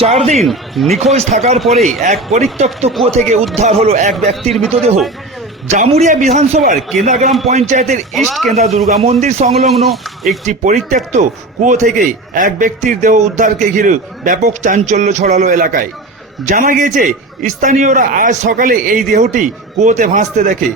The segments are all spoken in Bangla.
চার দিন নিখোঁজ থাকার পরে এক পরিত্যক্ত কুয়ো থেকে উদ্ধার হলো এক ব্যক্তির মৃতদেহ। জামুরিয়া বিধানসভার কেন্দ্রাগ্রাম পঞ্চায়েতের ইস্ট কেন্দ্রা দুর্গা মন্দির সংলগ্ন একটি পরিত্যক্ত কুয়ো থেকে এক ব্যক্তির দেহ উদ্ধারকে ঘিরে ব্যাপক চাঞ্চল্য ছড়ালো এলাকায়। জানা গিয়েছে, স্থানীয়রা আজ সকালে এই দেহটি কুয়োতে ভাসতে দেখে।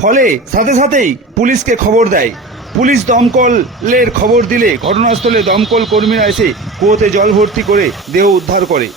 ফলে সাথে সাথেই পুলিশকে খবর দেয়। পুলিশ দমকলের খবর দিলে ঘটনাস্থলে দমকল কর্মীরা এসে কুয়োতে জল ভর্তি করে দেহ উদ্ধার করে।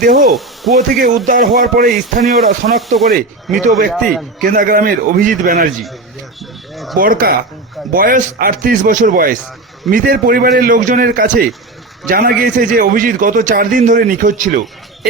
দেহ কুয়ো থেকে উদ্ধার হওয়ার পরে স্থানীয়রা শনাক্ত করে মৃত ব্যক্তি কেন্দ্রাগ্রামের অভিজিৎ ব্যানার্জি। বরকা, বয়স আটত্রিশ বছর বয়স। মৃতের পরিবারের লোকজনের কাছে জানা গিয়েছে যে অভিজিৎ গত চার দিন ধরে নিখোঁজ ছিল।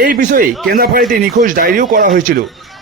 এই বিষয়ে কেন্দ্রাফাড়িতে নিখোঁজ ডায়েরিও করা হয়েছিল।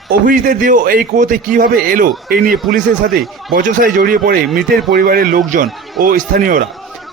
অভিজিতের দেহ এই কুয়োতে কীভাবে এলো এ নিয়ে পুলিশের সাথে বচসায় জড়িয়ে পড়ে মৃতের পরিবারের লোকজন ও স্থানীয়রা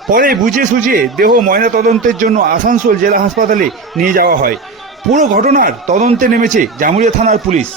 পরে বুঝিয়ে সুঝিয়ে দেহ ময়নাতদন্তের জন্য আসানসোল জেলা হাসপাতালে নিয়ে যাওয়া হয় পুরো ঘটনার তদন্তে নেমেছে জামুরিয়া থানার পুলিশ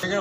છે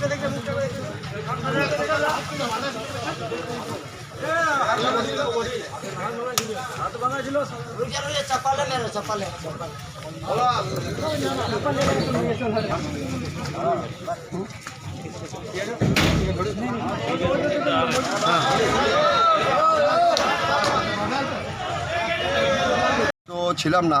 তো ছিলাম না।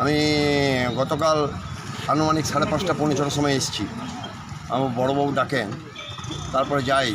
আমি গতকাল আনুমানিক সাড়ে পাঁচটা, পৌনে ছটার সময় এসেছি। আমার বড়োবাবু ডাকেন, তারপরে যাই।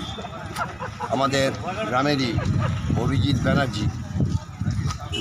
আমাদের গ্রামেরই অভিজিৎ ব্যানার্জি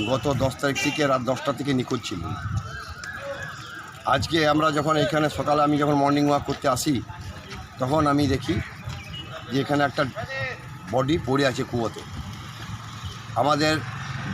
গত দশ তারিখ থেকে রাত দশটা থেকে নিখোঁজ ছিল। আজকে আমরা যখন এখানে সকালে আমি যখন মর্নিং ওয়াক করতে আসি, তখন আমি দেখি যে এখানে একটা বডি পড়ে আছে কুয়োতে। আমাদের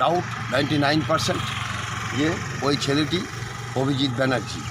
ডাউট নাইনটি নাইন পারসেন্ট যে ওই ছেলেটি অভিজিৎ ব্যানার্জি।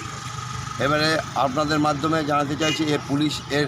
এবারে আপনাদের মাধ্যমে জানাতে চাইছি, এ পুলিশ এর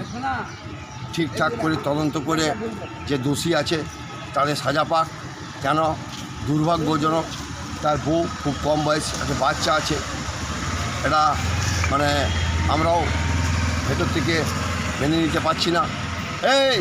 ঠিকঠাক করে তদন্ত করে যে দোষী আছে, তাদের সাজা পাক। কেন? দুর্ভাগ্যজনক। তার বউ খুব কম বয়স, একটা বাচ্চা আছে। এটা মানে আমরাও ভেতর থেকে মেনে নিতে পারছি না। এই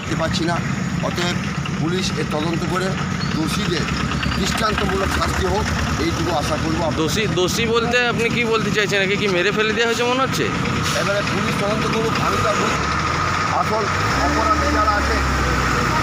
নিতে পারছি না। অতএব পুলিশ এর তদন্ত করে দোষীদের দৃষ্টান্তমূলক শাস্তি হোক এইটুকু আশা করব দোষী দোষী বলতে আপনি কি বলতে চাইছেন? একে কি মেরে ফেলে দেওয়া হয়েছে মনে হচ্ছে? এবারে পুলিশ তদন্ত করুক আমি তো আর বলছি না। আসল অপরাধী যারা আছে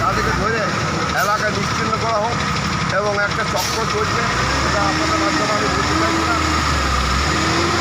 তাদেরকে ধরে এলাকা নিশ্চিন্ন করা হোক এবং একটা চক্র চলছে সেটা আপনাদের মাধ্যমে আমি বলতে চাইছি না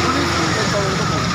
পুলিশ তদন্ত করুক।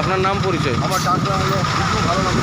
আপনার নাম পরিচয়? আমার ডাক্তার হলো খুব ভালো নাম